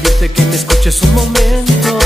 pedirte que me escuches un momento.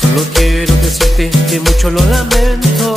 Solo quiero decirte que mucho lo lamento.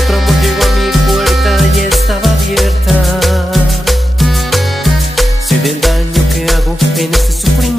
Otro amor llegó a mi puerta y estaba abierta. Sé del daño que hago en este sufrimiento.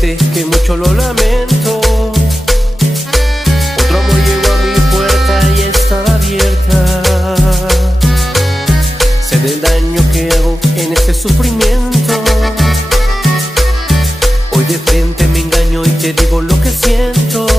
Que mucho lo lamento. Otro amor llegó a mi puerta y estaba abierta. Sé del daño que hago en este sufrimiento. Hoy de frente me engaño y te digo lo que siento.